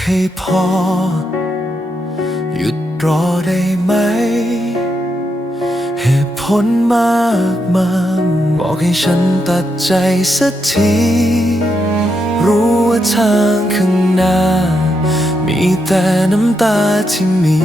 ให้พอ หยุดรอได้ไหม เหตุผลมากมายบอกให้ฉันตัดใจสักที รู้ว่าทางข้างหน้า มีแต่น้ำตาที่มี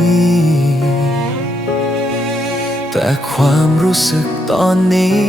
แต่ความรู้สึกตอนนี้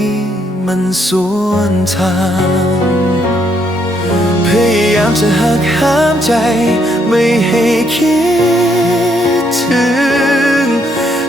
มันสวนทาง พยายามจะหักห้ามใจ ไม่ให้คิดถึง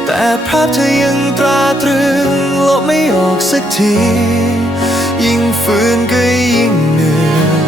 แต่ภาพเธอยังตราตรึงลบไม่ออกสักที ยิ่งฝืนก็ยิ่งเหนื่อย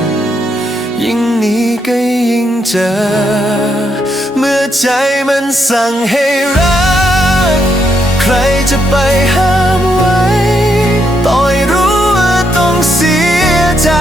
ยิ่งหนีก็ยิ่งเจอ เมื่อใจมันสั่งให้รัก ใครจะไปห้ามไว้ต่อยรู้ว่าต้องเสียใจ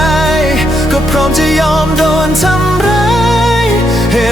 ก็พร้อมจะยอม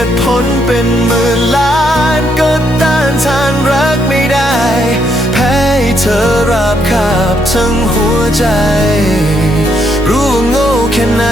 ตุผลเป็นหมื่นล้านก็ต้านทานรักไม่ได้ แพ้ให้เธอราบคาบทั้งหัวใจ รู้ว่าโง่แค่ไหน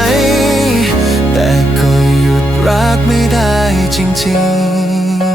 แต่ก็หยุดรักไม่ได้จริง ๆ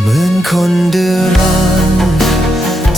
เหมือนคนเดือดร้อน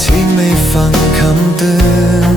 ที่ไม่ฟังคำเตือน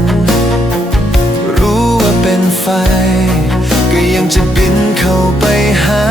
รู้ว่าเป็นไฟ ก็ยังจะบินเข้าไปหา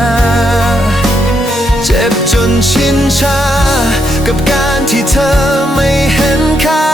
เจ็บจนชินชา กับการที่เธอไม่เห็นค่า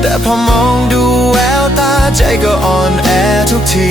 แต่พอมองดูแววตาใจก็อ่อนแอทุกที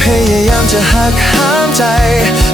พยายามจะหักห้ามใจ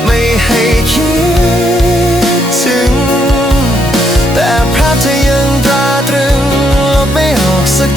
ไม่ให้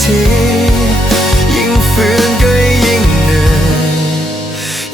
ที ยิ่งฝืนก็ยิ่งเหนื่อย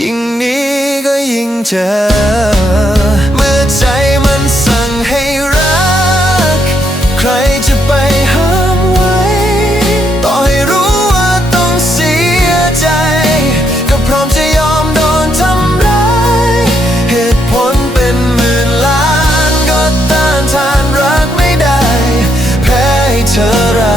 ยิ่งนี้ก็ยิ่งเจอ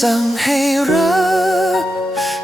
สั่งให้รัก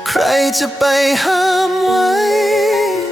ใครจะไปห้ามไว้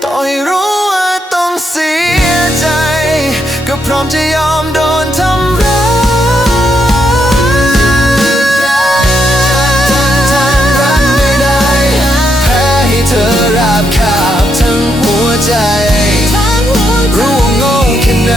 ต่อให้รู้ว่าต้องเสียใจ ก็พร้อมจะยอมโดนทำร้ายแพ้ให้เธอราบคาบทั้งหัวใจ รู้ว่าโง่แค่ไหน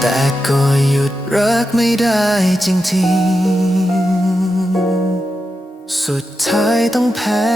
แต่ก็หยุดรักไม่ได้จริงๆ สุดท้ายต้องแพ้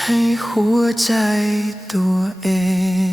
ให้หัวใจตัวเอง